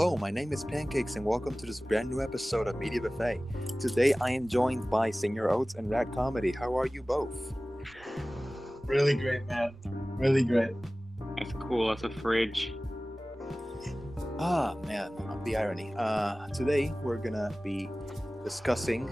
Hello, my name is Pancakes, and welcome to this brand new episode of Media Buffet. Today, I am joined by Senior Oats and Rat Comedy. How are you both? Really great, man. Really great. That's cool. That's a fridge. Ah, man, the irony. Uh, today, we're gonna be discussing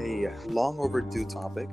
a long overdue topic,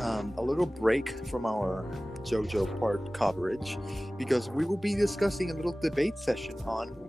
um, a little break from our JoJo part coverage, because we will be discussing a little debate session on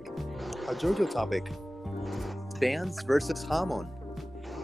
a JoJo topic Stans versus Hamon.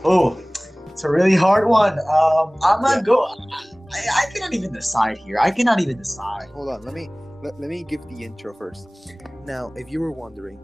Oh, it's a really hard one. Um, I'm not Yeah. go. I, I cannot even decide here. I cannot even decide. Hold on, let me let, let me give the intro first. Now, if you were wondering,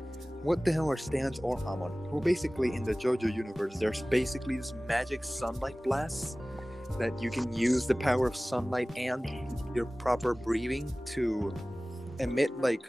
what the hell are Stans or Hamon? Well, basically, in the JoJo universe, there's basically this magic sunlight blasts that you can use the power of sunlight and your proper breathing to emit like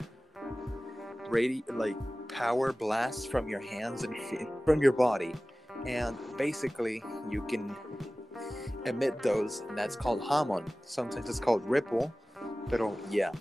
radi like power blasts from your hands and from your body, and basically you can emit those, and that's called Hamon. Sometimes it's called Ripple, pero yeah.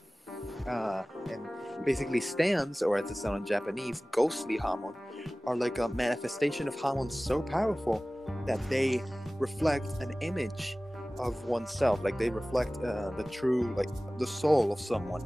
Uh, and basically stands, or as it's known in Japanese, ghostly Hamon, are like a manifestation of Hamon so powerful that they reflect an image of oneself. Like they reflect uh, the true, like the soul of someone.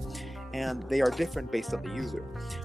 And they are different based on the user.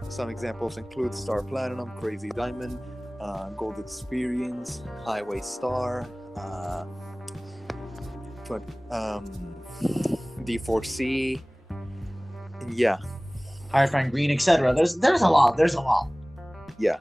Some examples include Star Platinum, Crazy Diamond, uh, Gold Experience, Highway Star, uh, but um, D4C, yeah, High Frank Green, etc. There's there's a lot. There's a lot. yeah.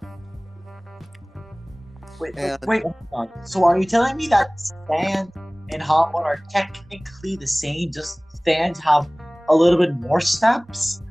Wait, And- wait, wait. hold on. So are you telling me that Stan and Hamon are technically the same? Just Stans have a little bit more steps.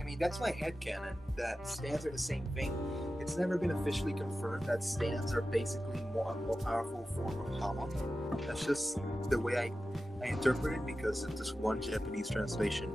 I mean, that's my head headcanon that stands are the same thing. It's never been officially confirmed that stands are basically more a more powerful form of Hamon. That's just the way I, I interpret it because of this one Japanese translation.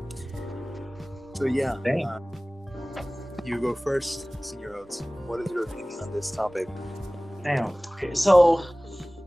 So yeah, uh, you go first, Senior Oats. What is your opinion on this topic? Damn. Okay, so,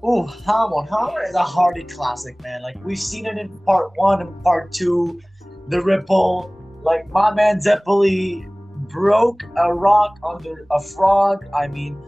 oh, Hamon. Hamon is a hardy classic, man. Like we've seen it in part one and part two. The ripple, like my man Zeppeli broke a rock under a frog. I mean,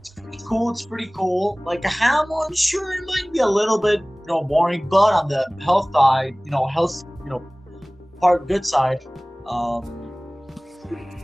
it's pretty cool. It's pretty cool. Like Hamon, sure, it might be a little bit, you know, boring, but on the health side, you know, health, you know, part good side, um,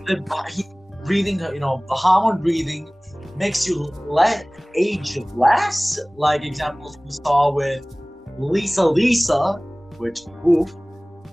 the he, breathing, you know, the Hamon breathing makes you let age less. Like examples we saw with Lisa Lisa, which oof,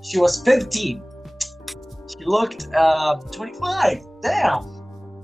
she was 15. She looked uh, 25. Damn.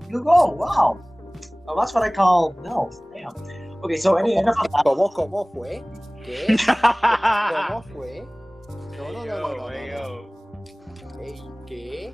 You go. Wow. Well, that's what I call no. Damn. Okay, so any enough of that. ¿Cómo, cómo fue? ¿Qué? ¿Cómo fue? No, no, no, no, no, no, no. Yo, Hey, ¿qué?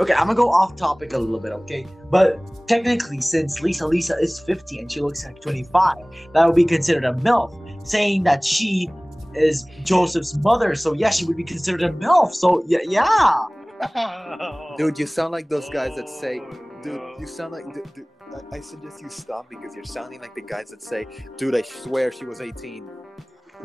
Okay, I'm gonna go off topic a little bit, okay? But technically, since Lisa Lisa is 50 and she looks like 25, that would be considered a MILF, saying that she is Joseph's mother. So yeah, she would be considered a MILF. So yeah, yeah. Dude, you sound like those guys that say, Oh, dude, you sound like, dude, dude, I, I suggest you stop because you're sounding like the guys that say, dude, I swear she was 18.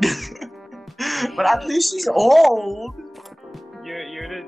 but at least she's old. You're, you're the,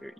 you're,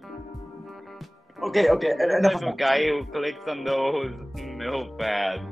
Okay, okay. Enough the of guy who clicks on those milk pads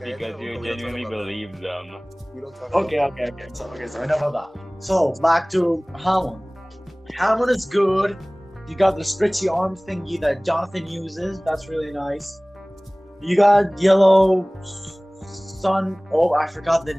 Okay, because no, you genuinely believe them. that. We Okay, okay, okay. So okay, so enough of that. So back to Hamon. Hamon is good. You got the stretchy arm thingy that Jonathan uses. That's really nice. You got yellow sun. Oh, I forgot the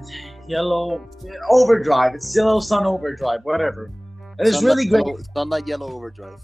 yellow overdrive. It's yellow sun overdrive. Whatever. And it's Sunlight really great. Yellow, Sunlight Yellow Overdrive.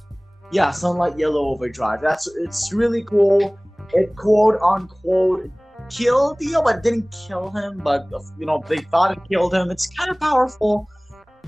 Yeah, sunlight yellow overdrive. That's it's really cool. It quote unquote killed Dio, but didn't kill him. But you know they thought it killed him. It's kind of powerful.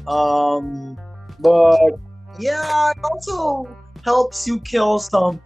Um, but yeah, it also helps you kill some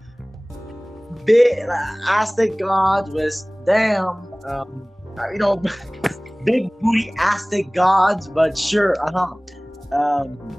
big Aztec gods with damn, um, you know, big booty Aztec gods. But sure, uh huh. Um,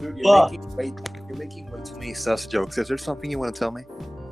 Dude, you're But- making, you're making way too many sus jokes. Is there something you want to tell me?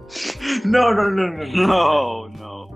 no, no, no, no, no. No, no.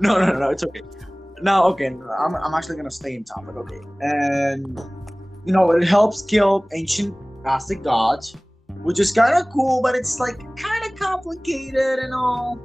No, no, no, it's okay. No, okay, no, I'm, I'm actually gonna stay in topic, okay. And you know, it helps kill ancient Aztec gods, which is kind of cool, but it's like kind of complicated and all.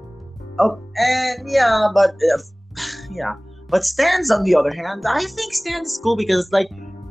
Oh, and yeah, but if, yeah, but Stans on the other hand, I think Stans is cool because it's like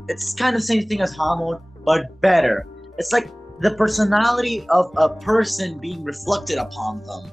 it's kind of the same thing as Hamon, but better. It's like the personality of a person being reflected upon them.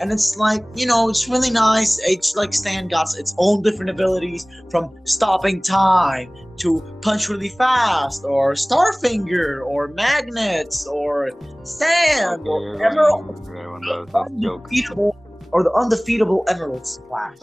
And it's like, you know, it's really nice. Each like Stan got its own different abilities from stopping time to punch really fast or Starfinger or magnets or sand or emerald Okay, one of those that's jokes. undefeatable or the undefeatable emerald splash.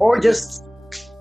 Or just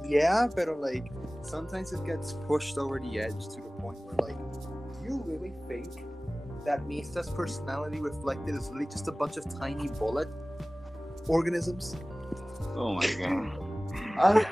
Yeah, but like sometimes it gets pushed over the edge to the point where like, do you really think that Mista's personality reflected is really just a bunch of tiny bullet organisms? Oh my god. I,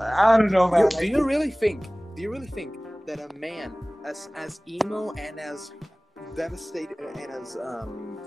I, I don't know, man. Do, do you really think? Do you really think that a man as as emo and as devastated and as um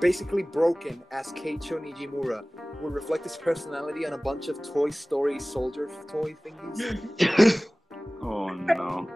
basically broken as Keicho Nijimura would reflect his personality on a bunch of Toy Story soldier toy thingies? Oh no.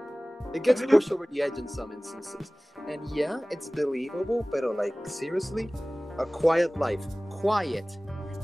It gets pushed over the edge in some instances. And yeah, it's believable, but uh, like seriously, a quiet life, quiet,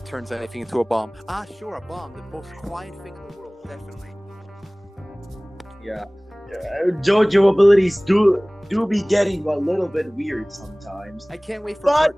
turns anything into a bomb. Ah, sure, a bomb, the most quiet thing in the world, definitely. yeah. Uh, JoJo abilities do do be getting a little bit weird sometimes. I can't wait for But- part.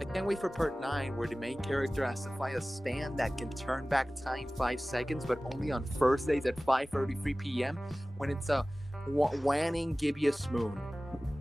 I can't wait for part nine, where the main character has to find a stand that can turn back time five seconds, but only on Thursdays at 5:33 p.m. when it's a wa- wanning gibbous moon.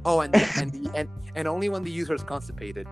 Oh, and and, the, and and only when the user is constipated.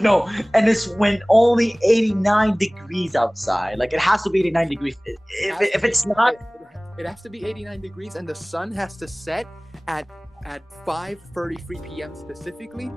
no, and it's when only 89 degrees outside. Like it has to be 89 degrees. If, if it's not, it has to be 89 degrees, and the sun has to set at at 5:33 p.m. specifically.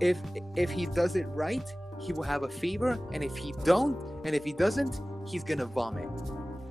If if he does it right, he will have a fever, and if he don't, and if he doesn't, he's gonna vomit.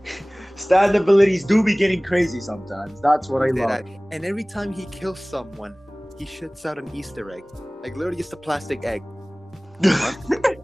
stand abilities do be getting crazy sometimes. That's what I Did love. I- And every time he kills someone, he shits out an Easter egg, like literally just a plastic egg.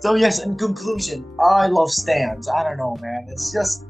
So yes, in conclusion, I love stands. I don't know, man. It's just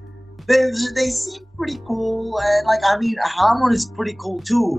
they they seem pretty cool, and like I mean, Hamon is pretty cool too.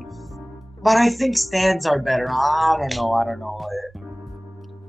But I think stands are better. I don't know. I don't know.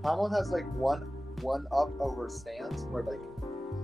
Hamon has like one one up over stands where like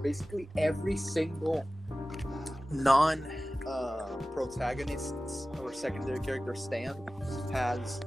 basically every single non uh, protagonist or secondary character stand has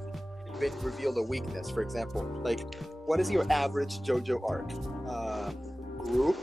been revealed a weakness. For example, like what is your average JoJo arc? Uh, group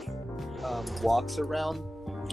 um, walks around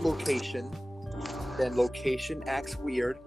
location, then location acts weird,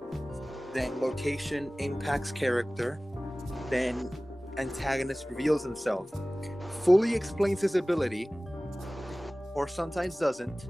then location impacts character, then antagonist reveals himself, fully explains his ability, or sometimes doesn't,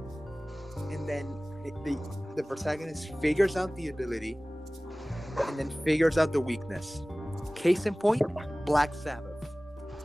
and then the the protagonist figures out the ability, and then figures out the weakness. Case in point, Black Sabbath,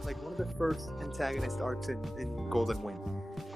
like one of the first antagonist arcs in, in Golden Wind,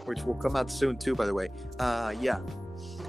which will come out soon too, by the way. Uh, yeah,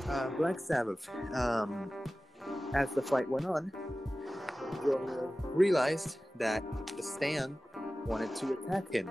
uh, Black Sabbath. Um, as the fight went on, realized that the stand wanted to attack him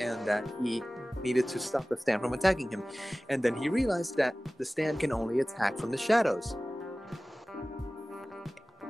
and that he needed to stop the stand from attacking him. And then he realized that the stand can only attack from the shadows.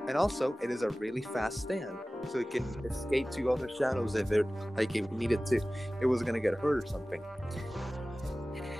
And also, it is a really fast stand, so it can escape to other shadows if it like it needed to. It was gonna get hurt or something.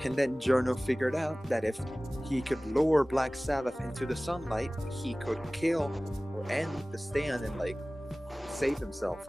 And then Giorno figured out that if he could lower Black Sabbath into the sunlight, he could kill or end the stand and like save himself.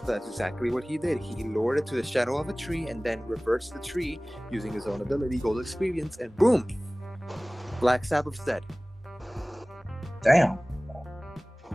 So that's exactly what he did. He lowered it to the shadow of a tree and then reversed the tree using his own ability, Gold Experience, and boom! Black Sabbath's dead. Damn.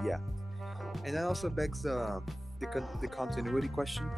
Yeah. And that also begs uh, the, con- the continuity question.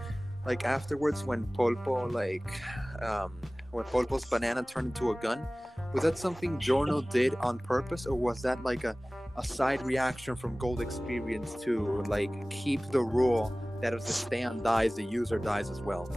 Like afterwards, when Polpo, like, um, when Polpo's banana turned into a gun, was that something Giorno did on purpose, or was that like a, a side reaction from Gold Experience to like keep the rule that if the stand dies, the user dies as well?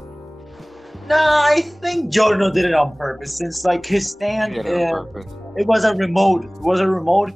Nah, I think Giorno did it on purpose since like his stand, Yeah, on uh, it was a remote. It was a remote,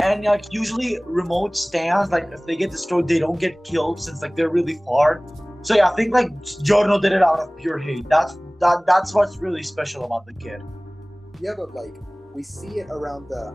and like usually remote stands, like if they get destroyed, they don't get killed since like they're really far. So yeah, I think like Giorno did it out of pure hate. That's that. That's what's really special about the kid. Yeah, but like we see it around the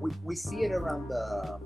we, we see it around the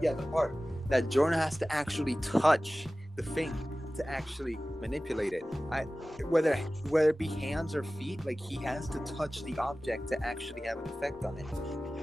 yeah, the part that Jordan has to actually touch the thing to actually manipulate it. I whether whether it be hands or feet, like he has to touch the object to actually have an effect on it.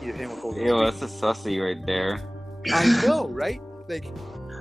You know what Golden that's a sussy right there. I know, right? Like,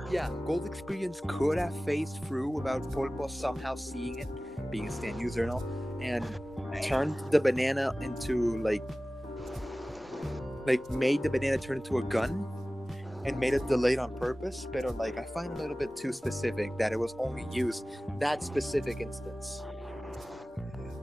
yeah, Gold Experience could have phased through without Polpo somehow seeing it, being a stand user and all, and turned the banana into like, like made the banana turn into a gun, and made it delayed on purpose. But like, I find a little bit too specific that it was only used that specific instance.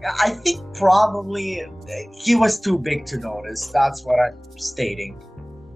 I think probably he was too big to notice. That's what I'm stating.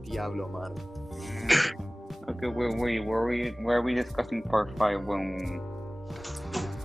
Diablo, man. Okay, wait, wait, were we were we discussing part five when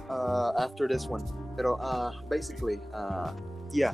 uh, after this one. Pero uh, basically, uh, yeah,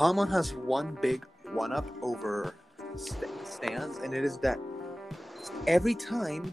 Hamon has one big one up over st- stands, and it is that every time,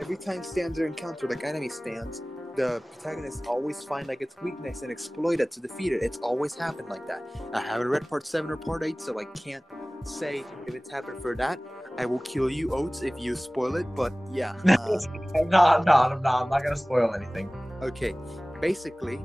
every time stands are encountered, like enemy stands, the protagonist always find like its weakness and exploit it to defeat it. It's always happened like that. I haven't read part seven or part eight, so I can't say if it's happened for that. I will kill you, Oats, if you spoil it. But yeah. uh, I'm not, I'm not, I'm not, I'm not gonna spoil anything. Okay, basically,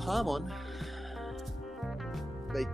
Hamon, like,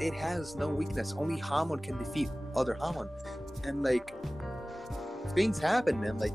it has no weakness. Only Hamon can defeat other Hamon, and like, things happen, man. Like,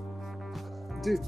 dude,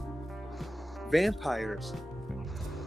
vampires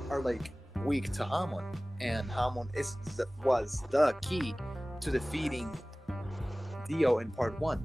are like weak to Hamon, and Hamon is the, was the key to defeating Dio in part one.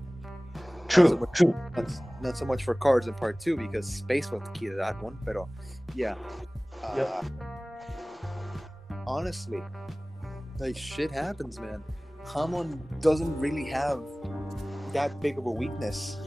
True, true. Not, not so much for Kars in part two because space was the key to that one, but yeah. Uh, Yep. Honestly, like shit happens, man. Hamon doesn't really have that big of a weakness.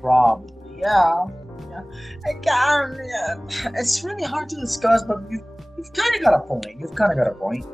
Probably, yeah, yeah. I can, um, yeah. It's really hard to discuss, but you, you've kind of got a point. You've kind of got a point.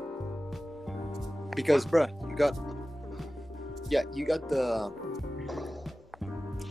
Because, bruh, you got, yeah, you got the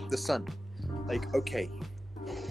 the sun. Like, okay,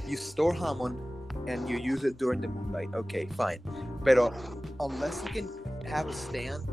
you store Hamon and you use it during the moonlight. Okay, fine. But unless you can have a stand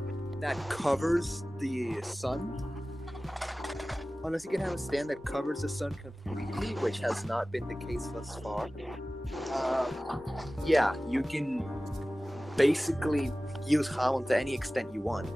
that covers the sun, unless you can have a stand that covers the sun completely, which has not been the case thus far, um, yeah, you can basically use Hamon to any extent you want.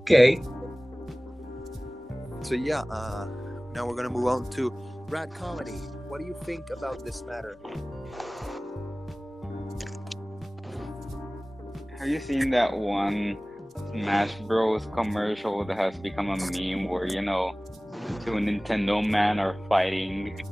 Okay. So yeah, uh, now we're gonna move on to Rat Comedy. What do you think about this matter? Have you seen that one Smash Bros commercial that has become a meme where you know two Nintendo man are fighting?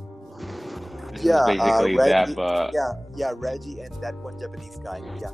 This Yeah, uh, basically Reggie- that, but Yeah, yeah, Reggie and that one Japanese guy. Yeah,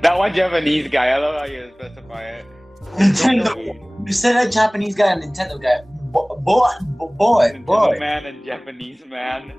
that one Japanese guy. I love how you specify it. Nintendo. You said a Japanese guy, a Nintendo guy. Bo- boy, boy, boy. man and Japanese man.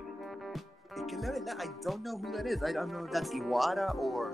I can learn that. I don't know who that is. I don't know if that's Iwata or,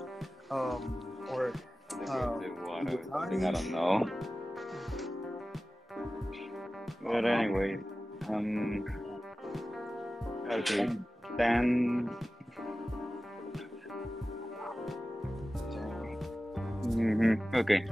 um, or I think Uh, Iwata I don't know. But anyway, um, okay, then. hmm Okay.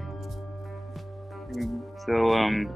Mm, So um,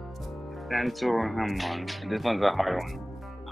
Dance or Hamon. This one's a hard one.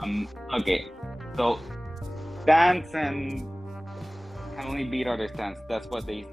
Um. Okay. So dance and can only beat other stands. That's what they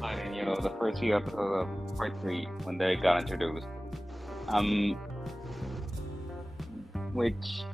said in you know the first few episodes of part three when they got introduced. Um, which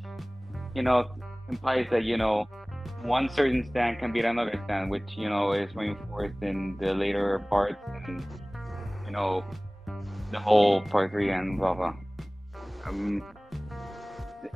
you know implies that you know one certain stand can beat another stand, which you know is reinforced in the later parts and you know the whole part three and blah blah. Um,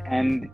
and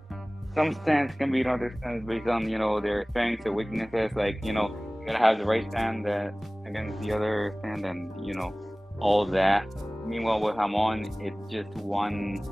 some stands can be other stands based on you know their strengths or weaknesses. Like you know you gotta have the right stand that against the other stand, and you know all that. Meanwhile, with Hamon, it's just one.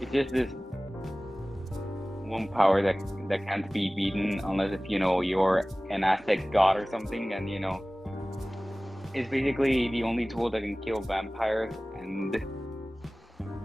It's just this one power that that can't be beaten unless if you know you're an Aztec god or something, and you know it's basically the only tool that can kill vampires, and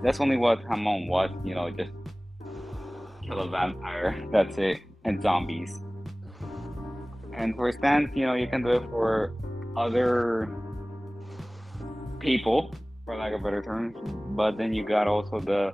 that's only what Hamon was. You know, just kill a vampire. That's it, and zombies. And for stands, you know, you can do it for other people, for lack of better terms. But then you got also the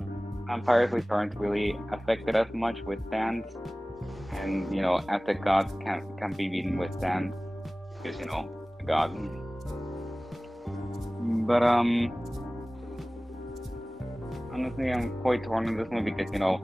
vampires which aren't really affected as much with stands, and you know, the gods can can be beaten with stands because you know, the god. But um, honestly, I'm quite torn on this one because you know,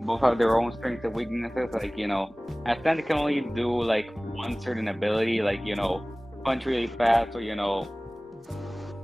both have their own strengths and weaknesses. Like you know, a stand can only do like one certain ability, like you know, punch really fast or you know,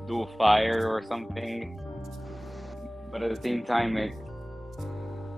do fire or something. But at the same time, it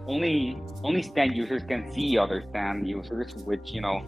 only only stand users can see other stand users, which you know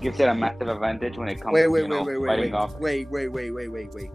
gives it a massive advantage when it comes Wait, to wait, you know, wait, wait, wait, fighting wait, off. wait, wait, wait, wait, wait, wait.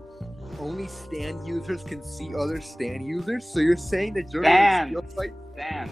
Only stand users can see other stand users. So you're saying that Jordan Stand. is fight? Stand,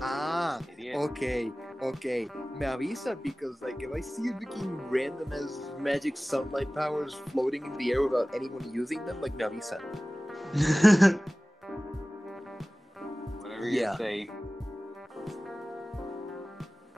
Ah, idiot. okay, okay. Me avisa because like if I see you looking random as magic sunlight powers floating in the air without anyone using them, like me avisa. Whatever you Yeah. say.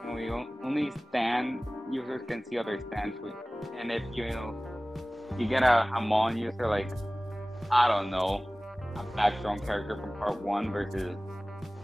Only only stand users can see other stands with, and if you know you get a Hamon user like I don't know a background character from part one versus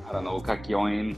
I don't know Kakyoin,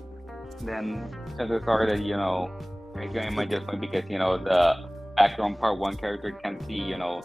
then chances are that you know Kakyoin might just win because you know the background part one character can see you know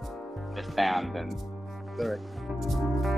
the stand and All right.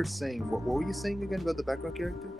Were saying, what, what were you saying again about the background character?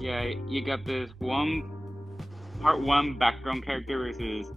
Yeah, you got this one part one background character versus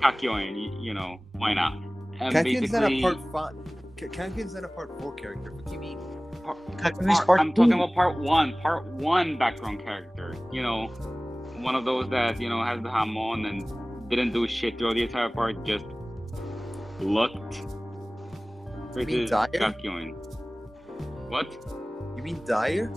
Kakyoin. You, you know why not? And Kakyoin's not a part five. Ka- Kakyoin's not a part four character. What do you mean? Kakyoin's part- part I'm talking about part one. Part one background character. You know, one of those that you know has the Hamon and didn't do shit throughout the entire part. Just looked. You mean Versus Dyer? Kakyoin. What? You mean Dyer?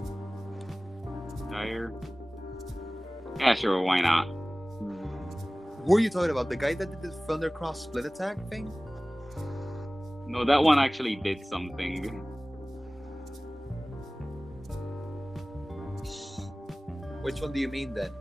Dyer? Yeah, sure. Why not? Who are you talking about? The guy that did the Thundercross split attack thing? No, that one actually did something. Which one do you mean then?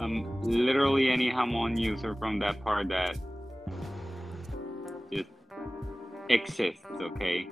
um, literally any Hamon user from that part that exists, okay?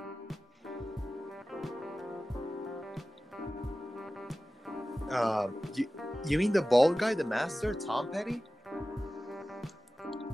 Uh, you, you mean the bald guy, the master, Tom Petty?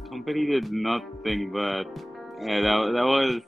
Tom Petty did nothing, but yeah, that, that was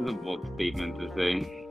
was a bold statement to say.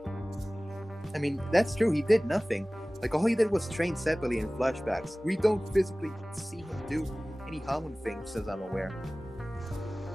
I mean, that's true. He did nothing. Like all he did was train separately in flashbacks. We don't physically see him do any Hamon things, as I'm aware.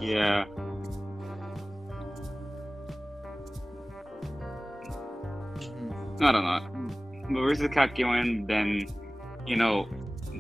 Yeah, I don't know. But versus Kakyoin, then you know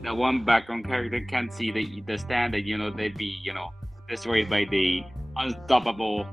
the one background character can't see the the stand that you know they'd be you know destroyed by the unstoppable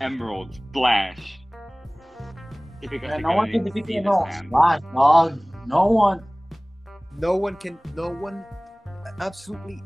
emerald splash. Yeah, no one can defeat see the the Emerald. Splash, dog. No one. No one can. No one. Absolutely.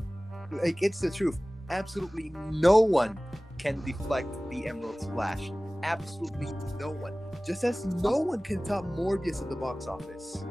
Like it's the truth. Absolutely no one can deflect the Emerald Splash. Absolutely no one. Just as no one can top Morbius at the box office.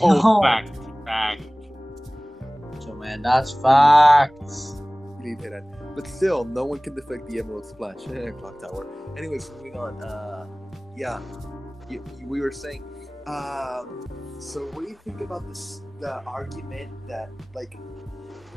Oh, no. fact, fact. So man, that's facts. You need to hit it. But still, no one can deflect the Emerald Splash. Clock Tower. Anyways, moving on. Uh, yeah, you, you- we were saying. Um, so, what do you think about this? The argument that like,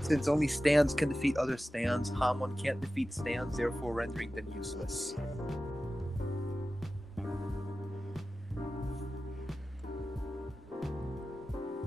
since only stands can defeat other stands, Hamon can't defeat stands, therefore rendering them useless.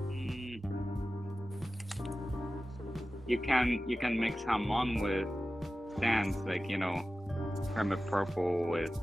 Mm. You can you can mix Hamon with stands like you know Hermit Purple with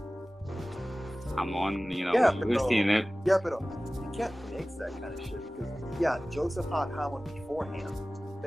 Hamon. You know Yeah, we've no. seen it. Yeah, but you can't mix that kind of shit because yeah, Joseph had Hamon beforehand.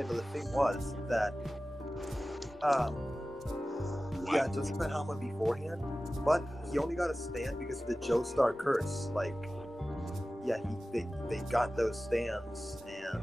But the thing was that um, yeah, Joseph had Hamon beforehand, but he only got a stand because of the Joestar curse. Like, yeah, he they, they got those stands and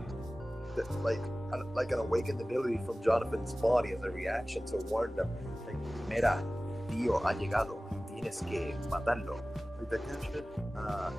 the, like an- like an awakened ability from Jonathan's body as a reaction to warn them. Like, mira, tío ha llegado. Tienes que matarlo. Like that kind of shit. Uh,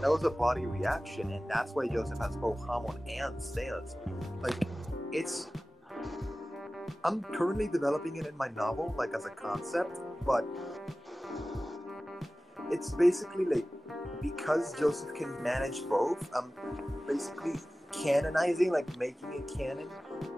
that was a body reaction, and that's why Joseph has both Hamon and stands. Like, it's. I'm currently developing it in my novel, like as a concept, but it's basically like because Joseph can manage both. I'm basically canonizing, like making it canon,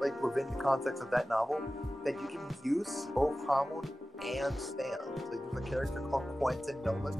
like within the context of that novel, that you can use both Hamon and Stan. So there's a character called Quentin Nolan,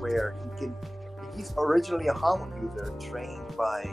where he can. He's originally a Hamon user, trained by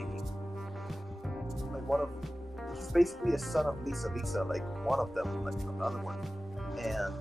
like one of. He's basically a son of Lisa Lisa, like one of them, like another one, and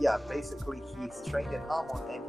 yeah, basically he's trained in Hamon and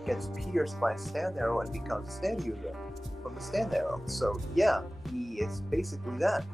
he gets pierced by a stand arrow and becomes a stand user from the stand arrow. So yeah, he is basically that.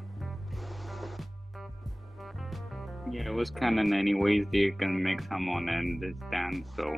Yeah, it was kind canon anyways. You can mix Hamon and the stand, so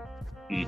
hmm.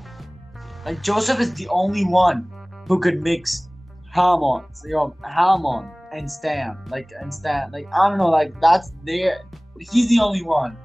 Like Joseph is the only one who could mix Hamon, you know, Hamon and Stan, like and Stan, like I don't know, like that's there. He's the only one.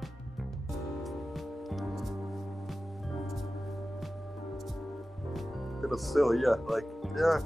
But still, yeah, like yeah.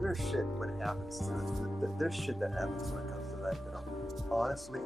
There's shit when it happens. To, this. there's shit that happens when it comes to that. You know, honestly,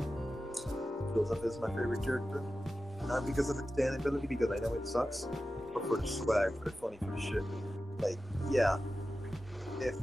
Joseph is my favorite character. Not because of its stand ability, because I know it sucks, but for the swag, for the funny, for the shit. Like, yeah. If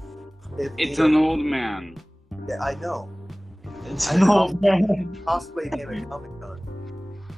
if it's either- an old man. yeah, I know. It's I an know. old man. cosplayed him at Comic Con.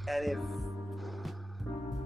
And if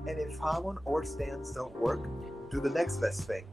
and if Hamon or stands don't work, do the next best thing.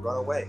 Run away.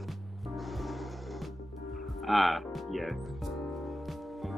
Ah, yes.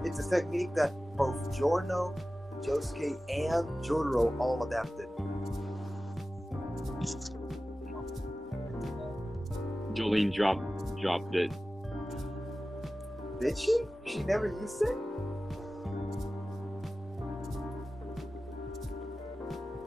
It's a technique that both Giorno, Josuke, and Jotaro all adapted. Jolyne dropped dropped it. Did she? She never used it?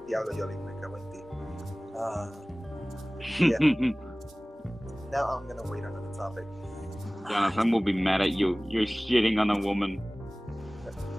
Diablo Yoli, me cago en ti. Uh, Yeah. now I'm gonna wait on another topic. Jonathan will be mad at you. You're shitting on a woman.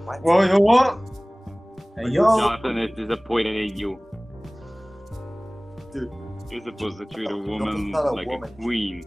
What? Whoa, yo, what? Hey, yo. Jonathan is disappointed in you. Dude. You're supposed to treat a woman a like woman. a queen.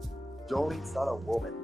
Jolyne's not a woman.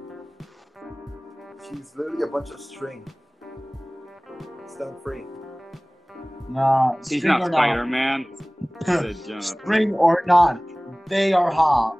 She's literally a bunch of string. Stone free. Nah, He's not or Spider Man. Said String or not, they are hot.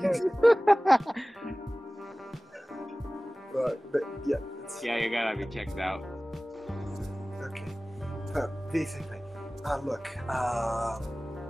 But, but yeah. Yeah, you gotta be checked out. Okay. Uh, basically, uh, look, um,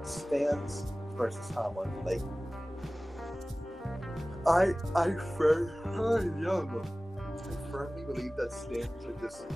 Stans versus Hamon. Like, I, I firm, I, firmly believe that Stans are just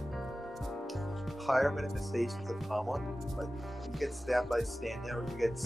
higher manifestations of Hamon. Like, you get stabbed by Stan arrow, you get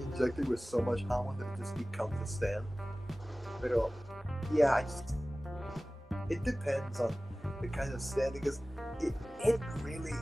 injected with so much Hamon that it just becomes a stand. But, uh, yeah, I just, it depends on the kind of stand because it, it really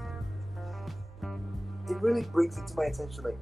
it really brings it to my attention like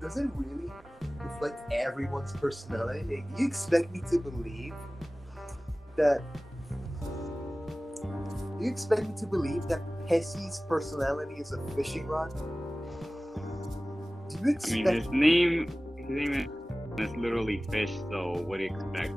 does it really reflect everyone's personality like, do you expect me to believe that you expect me to believe that Pesci's personality is a fishing rod do you expect I mean, his name, his name is literally fish. So what do you expect?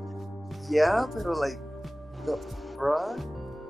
yeah but like the bruh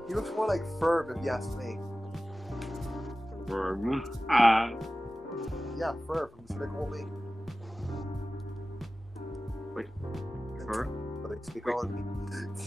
he looks more like Ferb if you ask me For uh, yeah Ferb from Despicable Me Wait, for But they speak all of me.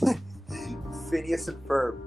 Phineas and Ferb.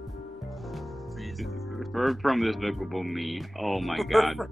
for from Despicable Me. Oh my god.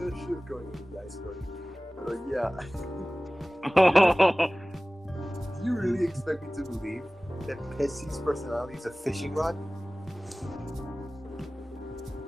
this shit going into the iceberg. But yeah, do you really expect me to believe that Pesci's personality is a fishing rod?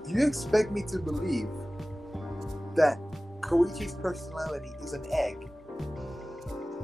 Do you expect me to believe that Koichi's personality is an egg?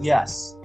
Yes.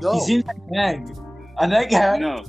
No. He seems like an egg. An egghead. no.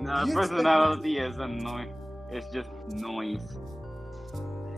No, You personality is annoying. It's just noise.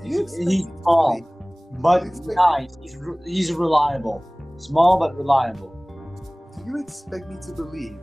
Do you expect He's me to small, believe- but nice. He's, re- he's reliable. Small but reliable. Do you expect me to believe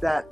that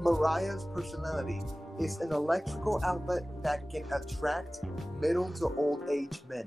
Mariah's personality is an electrical outlet that can attract middle to old age men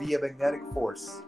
via magnetic force?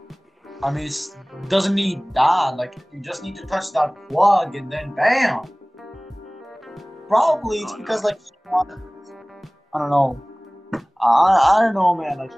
I mean, it doesn't need that. Like, you just need to touch that plug and then bam. Probably it's Oh, no. because, like, I don't know. I, I don't know, man. Like,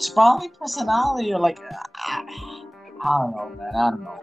it's probably personality or, like, I, I don't know, man. I don't know.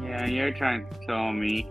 Yeah, you're trying to tell me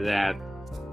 that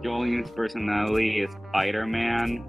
Julian's personality is Spider-Man.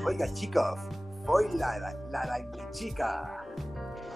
Oiga, chicos, soy la, la, la, la chica.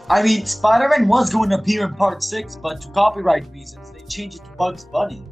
I mean, Spider Man was going to appear in part six, but to copyright reasons, they changed it to Bugs Bunny.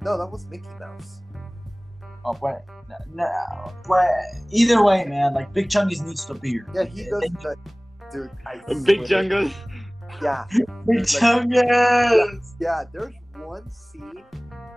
No, that was Mickey Mouse. Oh, wait. No, no, wait. Either way, man, like, Big Chungus needs to appear. Yeah, he does that. Dude, I Big swear. Chungus. Yeah, Big Chungus! yeah. There's one scene,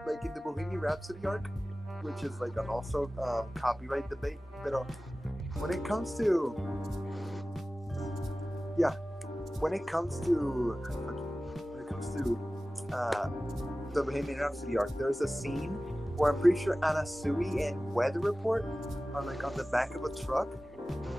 like in the Bohemian Rhapsody arc, which is like an also um, copyright debate. But uh, when it comes to, yeah, when it comes to, when it comes to uh, the Bohemian Rhapsody arc, there's a scene where I'm pretty sure Anna Sui and Weather Report are like on the back of a truck,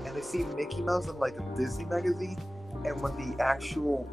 and they see Mickey Mouse in like a Disney magazine, and when the actual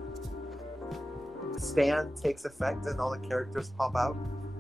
stand takes effect and all the characters pop out,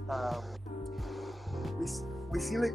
um, we, we see like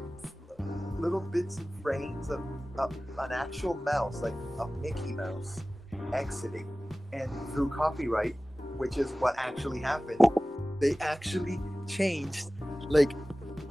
little bits and frames of, of an actual mouse, like a Mickey Mouse, exiting, and through copyright, which is what actually happened, they actually changed, like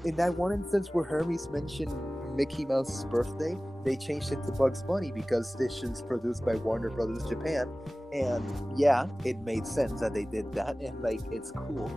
in that one instance where Hermes mentioned Mickey Mouse's birthday, they changed it to Bugs Bunny because this is produced by Warner Brothers Japan. And yeah, it made sense that they did that, and like it's cool.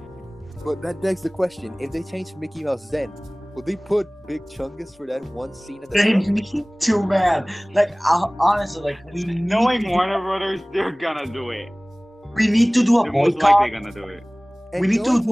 But that begs the question: if they changed Mickey Mouse, then would they put Big Chungus for that one scene at the They front? need to, man. Like, uh, honestly, like, we Knowing Warner Brothers, they're gonna do it. we need to do a They're most boycott. likely gonna do it. And We need to do a and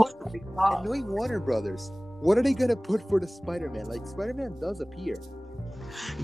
boycott. knowing Warner Brothers, what are they gonna put for the Spider-Man? Like Spider-Man does appear.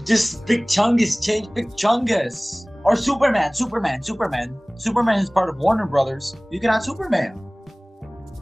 Just Big Chungus, change Big Chungus. Or Superman, Superman, Superman. Superman is part of Warner Brothers. You can have Superman.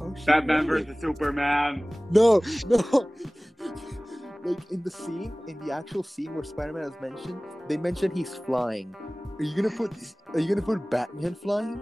Oh shit! Batman really? versus Superman. No, no. like in the scene, in the actual scene where Spider-Man is mentioned, they mention he's flying. Are you gonna put? Are you gonna put Batman flying?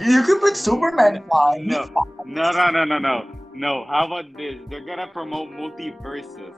You could put Superman flying. No, no, no, no, no, no. No, how about this? They're gonna promote MultiVersus.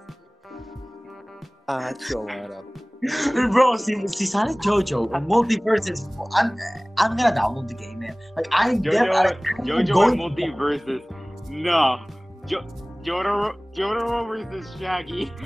Ah, Cholada. Bro, see, see, Sonic JoJo and MultiVersus. I'm, I'm gonna download the game, man. Like I'm, def- Jojo, like, I'm Jojo going- and MultiVersus. No. Jo- Jotaro, Jotaro versus Shaggy.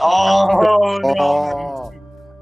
Oh no! Oh,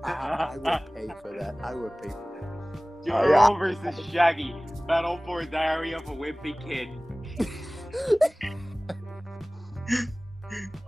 I, I would pay for that. I would pay for that. Jotaro versus Shaggy. Battle for Diary of a Wimpy Kid.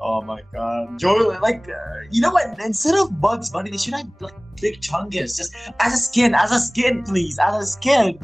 Oh my god, Jojo! Like, uh, you know what? Instead of Bugs Bunny, they should have like Big Chungus, just as a skin, as a skin, please, as a skin,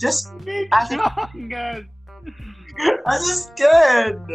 just Big think- Chungus. as a skin.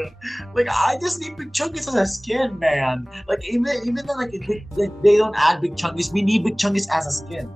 Like, I just need Big Chungus as a skin, man. Like, even even though like, they, like they don't add Big Chungus, we need Big Chungus as a skin.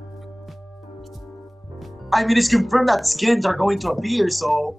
I mean, it's confirmed that skins are going to appear, so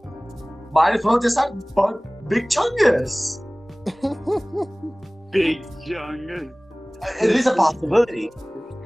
might as well just add Bug- Big Chungus. Big Chungus. It is a possibility.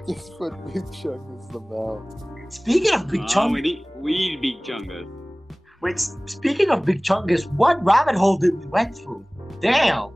Just put Big Chungus the mouth. Speaking of Big Uh, Chungus, we need, we need Big Chungus. wait. Speaking of Big Chungus, what rabbit hole did we went through? Damn.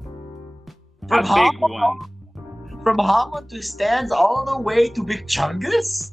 A From big Hamon, one. from Hamon to stands all the way to Big Chungus.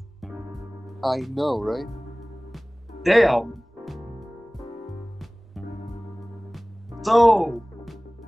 I know, right? Damn. So,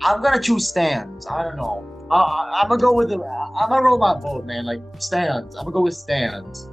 I'm gonna choose stands. I don't know. Uh, I'm gonna go with the. I'm gonna roll my boat, man. Like stands. I'm gonna go with stands.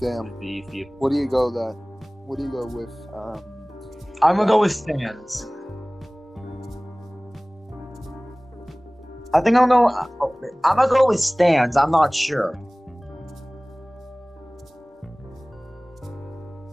Damn. It's. What do you go that? What do you go with? Um, I'm gonna go with stands. I think I'll know. I'm gonna go with stands. I'm not sure.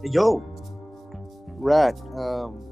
Yo, Rat. Um,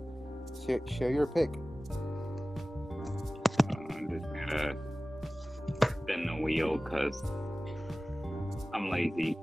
share, share your pick. I'm just gonna spin the wheel because I'm lazy.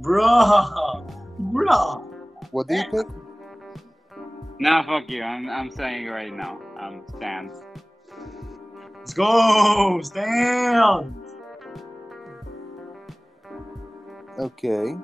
Bruh. Bruh. What do you pick? Nah, fuck you. I'm I'm saying it right now. I'm stands. Let's go. Stand. Okay.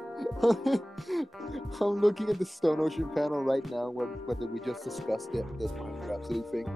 I'm looking at the Stone Ocean panel right now, where, whether we just discussed it, this Bohemian Rhapsody thing.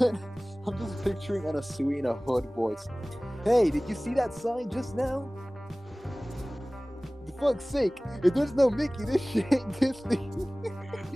I'm just picturing Anasui in a hood voice. Hey, did you see that sign just now? For fuck's sake, if there's no Mickey, this shit ain't Disney.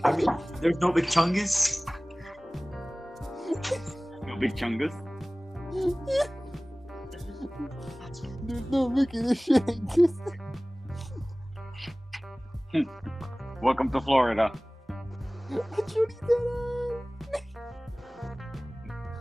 I mean, there's no big chungus. No big chungus. there's no Mickey, this shit ain't Disney. Welcome to Florida. Judy Denham!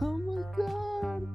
oh my god!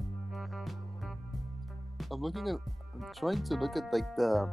I'm looking at. I'm trying to look at like the.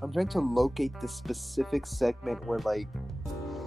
I'm trying to locate the specific segment where like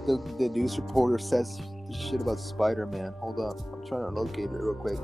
the the news reporter says shit about Spider-Man. Hold up, I'm trying to locate it real quick.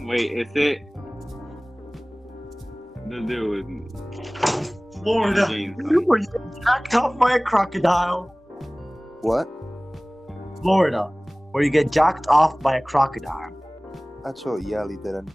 Wait, is it the dude? Florida. James. You were jacked off by a crocodile. What? Florida, where you get jacked off by a crocodile. Actually, yeah, he didn't.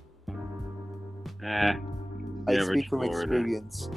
Eh, I speak from Florida. experience.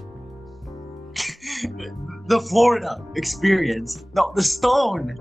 the Florida experience. No, the stone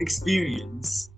experience.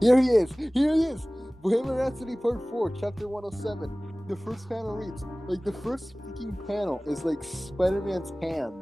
Here he is. Here he is. Bohemian Rhapsody Part Four, Chapter One Hundred Seven. The first panel reads like the first freaking panel is like Spider-Man's hand,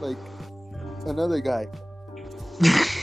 like another guy.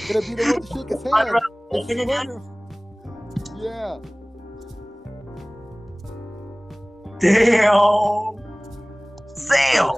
Gonna be the one to shake his hand. It's Spider- Yeah. Damn. Damn.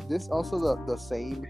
And this also the, the same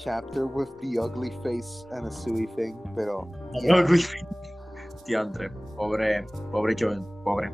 chapter with the ugly face and a Sui thing, pero yeah, Diantre, pobre, pobre John, pobre.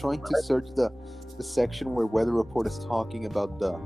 Trying to search the the section where Weather Report is talking about the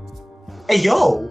Hey yo,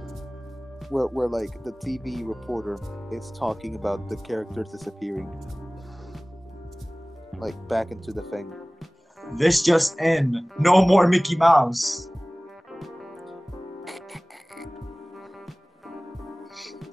where where like the TV reporter is talking about the characters disappearing, like back into the thing. this just in. No more Mickey Mouse.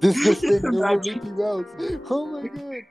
This just in, no more Mickey Mouse. Oh my god.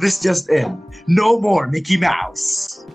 This just in. No more Mickey Mouse.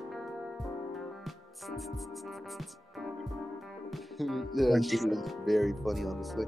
Yeah, actually, it's very funny, honestly.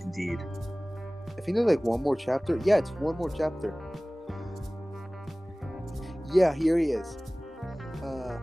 Indeed. I think there's like one more chapter. Yeah, it's one more chapter. Yeah, here he is. Uh,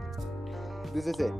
this is it.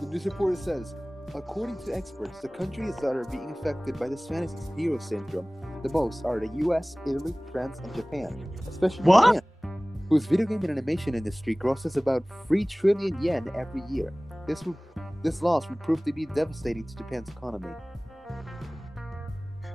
The news reporter says, according to experts, the countries that are being affected by the Spanish hero syndrome the most are the U.S., Italy, France, and Japan. Especially What? Japan, whose video game and animation industry grosses about three trillion yen every year. This would, this loss would prove to be devastating to Japan's economy.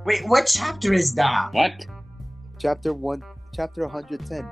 Wait, what chapter is that? What? chapter one chapter 110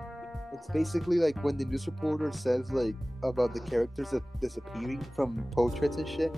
it's basically like when the news reporter says like about the characters that disappearing from portraits and shit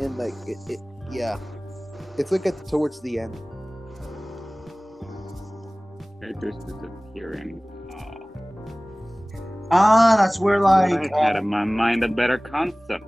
and like it, it yeah it's like at towards the end Characters disappearing. Oh, Ah, that's where like. I had in my mind a better concept.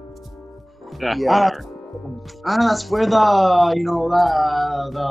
Ah, Yeah. whatever. Ah, that's where the you know the the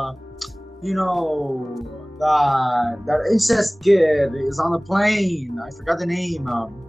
you know the that incest kid is on the plane. I forgot the name. Um,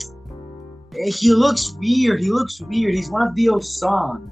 eh, he looks weird. He looks weird. He's one of Dio's son.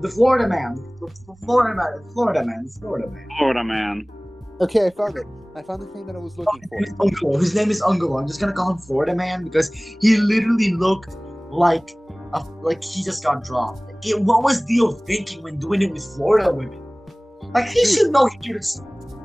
The Florida man. The, the Florida man. Florida man. Florida man. Florida man. okay i found it i found the thing that i was looking for His uncle. His name is Uncle. I'm just gonna call him Florida man because he literally looked like a, like he just got dropped. It, what was Dio thinking when doing it with Florida women? Like he should know he should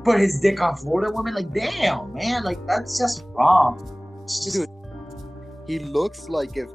put his dick on Florida women. Like damn, man, like that's just wrong. It's just Dude. he looks like if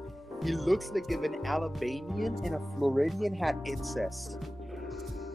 he looks like if an alabamian and a floridian had incest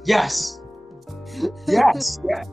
yes, yes, yes,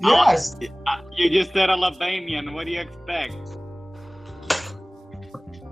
yes. You just said Alabamian. What do you expect?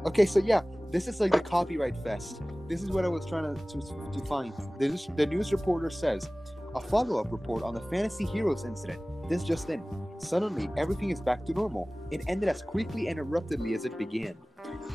Okay, so yeah, this is like the copyright fest. This is what I was trying to to, to find. The news, the news reporter says, A follow up report on the Fantasy Heroes incident. This just in. Suddenly, everything is back to normal. It ended as quickly and abruptly as it began.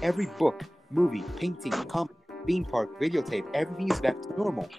Every book, movie, painting, comic, theme park, videotape, everything is back to normal.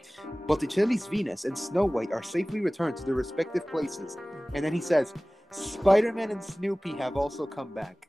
Chili's Venus and Snow White are safely returned to their respective places. And then he says, Spider Man and Snoopy have also come back.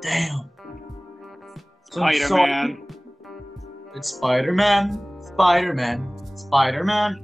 Damn. So I'm Spider. Man. It's Spider Man. Spider Man. Spider Man.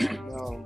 No,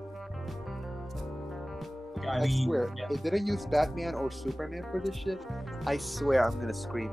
I I, mean, swear, yeah. if they didn't use Batman or Superman for this shit, I swear I'm gonna scream.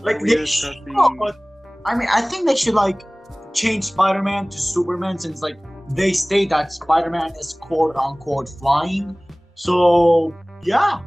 like We they should, discussing- but I mean, I think they should like change Spider Man to Superman since like they state that Spider Man is quote unquote flying. So yeah,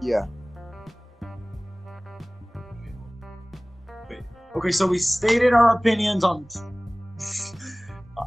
Yeah. Okay, so we stated our opinions on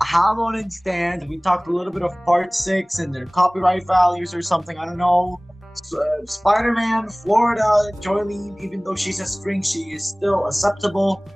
Hamon and Stand. We talked a little bit of Part 6 and their copyright values or something. I don't know. Uh, Spider Man, Florida, Jolyne, even though she's a string, she is still acceptable.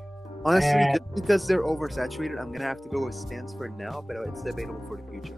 Honestly, And- just because they're oversaturated, I'm gonna have to go with Stands for now, but it's debatable for the future.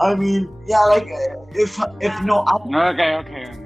I mean, yeah, like, uh, if, if no, I, Okay, okay, okay.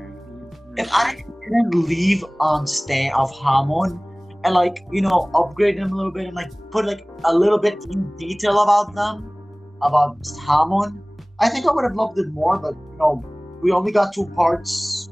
if I didn't leave on Stan of Hamon and, like, you know, upgrade them a little bit and, like, put, like, a little bit in detail about them, about Hamon, I think I would have loved it more, but, you know, we only got two parts,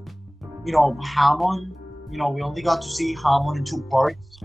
you know, Hamon, you know, we only got to see Hamon in two parts.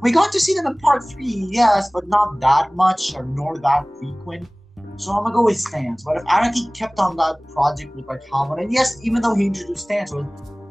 We got to see them in part three, yes, but not that much or nor that frequent. So I'm gonna go with Stands. But if Araki kept on that project with like Hamon, and yes, even though he introduced Stands,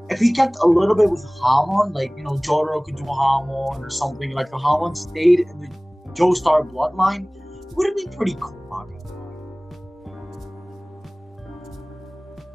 if he kept a little bit with Hamon, like you know, Jotaro could do Hamon or something, like the Hamon stayed in the Joestar bloodline, it would have been pretty cool. I mean.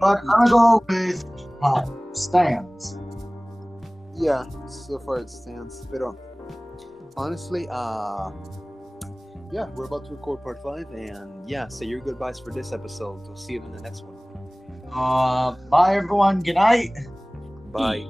But I'm gonna go with uh, Stands. Yeah, so far it stands. But honestly, uh, yeah, we're about to record part five, and yeah, say your goodbyes for this episode. We'll see you in the next one. Uh, bye everyone. Good night. Bye.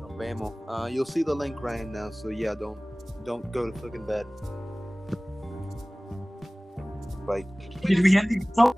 Nos vemos. Uh, you'll see the link right now, so yeah, don't don't go to fucking bed. Bye. Did we end the episode?